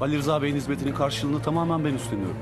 Ali Rıza Bey'in hizmetinin karşılığını tamamen ben üstleniyorum.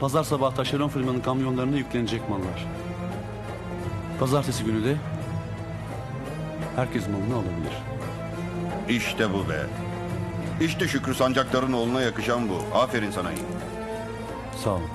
Pazar sabah taşeron firmanın kamyonlarına yüklenecek mallar. Pazartesi günü de herkes malını alabilir. İşte bu be. İşte Şükrü Sancaktar'ın oğluna yakışan bu. Aferin sana iyi. Sağ olun.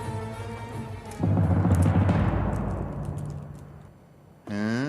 He?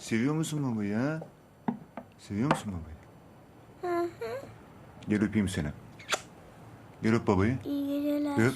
Seviyor musun babayı ha? Seviyor musun babayı? Gel öpeyim seni. Gel öp babayı. İyi geceler. Öp.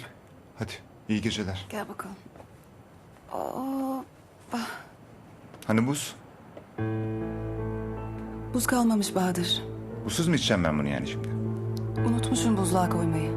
Hadi iyi geceler. Gel bakalım. Hani buz? Buz kalmamış Bahadır. Buzsuz mu içeceğim ben bunu yani şimdi? Unutmuşum buzluğa koymayı.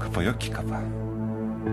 Kafa yok ki kafa.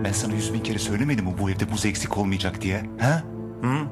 Ben sana yüz bin kere söylemedim mi bu evde buz eksik olmayacak diye? Ha? Hı?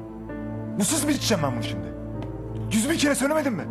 Buzsuz mu içeceğim ben bunu şimdi? Yüz bin kere söylemedim mi?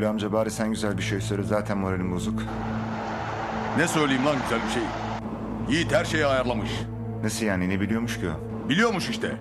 Ali amca bari sen güzel bir şey söyle zaten moralim bozuk. Ne söyleyeyim lan güzel bir şey. Yiğit her şeyi ayarlamış. Nasıl yani ne biliyormuş ki o? Biliyormuş işte.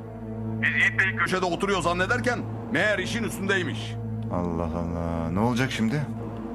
Biz Yiğit Bey köşede oturuyor zannederken meğer işin üstündeymiş. Allah Allah ne olacak şimdi?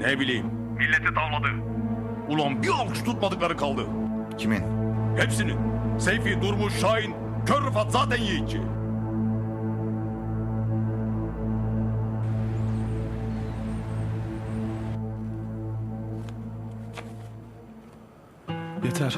Ne bileyim. Milleti tavladı. Ulan bir avuç tutmadıkları kaldı. Kimin? Hepsinin. Seyfi, Durmuş, Şahin, Kör Rıfat zaten yiğitçi. Yeter.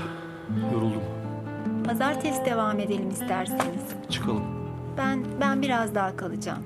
Yoruldum. Pazartesi devam edelim isterseniz. Çıkalım. Ben ben biraz daha kalacağım.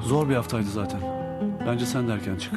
Zor bir haftaydı zaten. Bence sen de erken çık.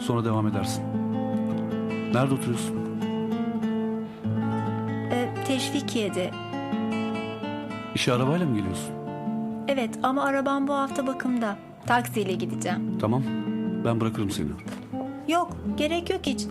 Sonra devam edersin. Nerede oturuyorsun? Ee, Teşvikiye'de. İşe arabayla mı geliyorsun? Evet ama arabam bu hafta bakımda. Taksiyle gideceğim. Tamam. Ben bırakırım seni. Yok gerek yok hiç.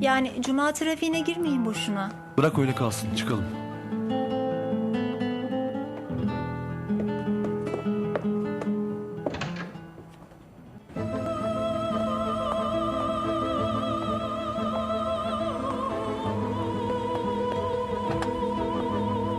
Yani cuma trafiğine girmeyin boşuna. Bırak öyle kalsın. Çıkalım.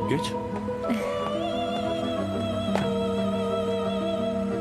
Geç.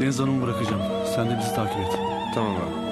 Deniz Hanım'ı bırakacağım. Sen de bizi takip et. Tamam abi.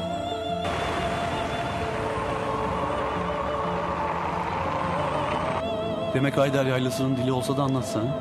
Demek Ayder Yaylası'nın dili olsa da anlatsana.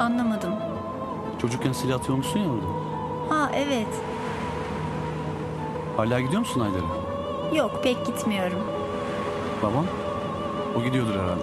Anlamadım. Çocukken silah atıyormuşsun ya orada. Ha evet. Hala gidiyor musun Ayder'e? Yok pek gitmiyorum. Babam? O gidiyordur herhalde.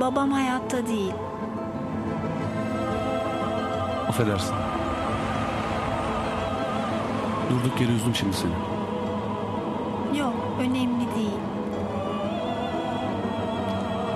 Babam hayatta değil. Affedersin. Durduk yere üzdüm şimdi seni. Yok önemli değil.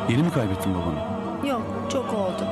Yeni mi kaybettin babanı? Yok çok oldu.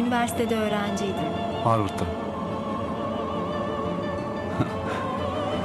Üniversitede öğrenciydim. Harvard'da.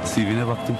CV'ne baktım.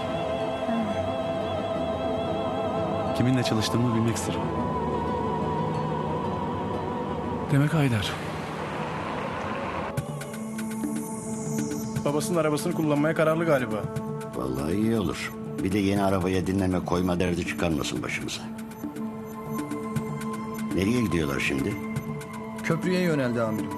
Kiminle çalıştığımı bilmek isterim. Demek Haydar. Babasının arabasını kullanmaya kararlı galiba. Vallahi iyi olur. Bir de yeni arabaya dinleme koyma derdi çıkarmasın başımıza. Nereye gidiyorlar şimdi? Köprüye yöneldi amirim.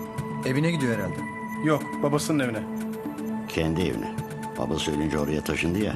Evine gidiyor herhalde. Yok, babasının evine. Kendi evine. Baba söyleyince oraya taşındı ya.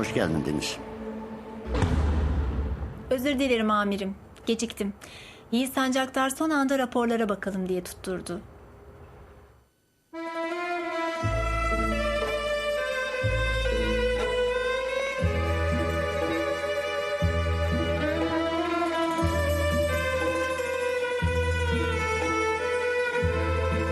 Hoş geldin Deniz. Özür dilerim amirim. Geciktim. Yiğit Sancaktar son anda raporlara bakalım diye tutturdu.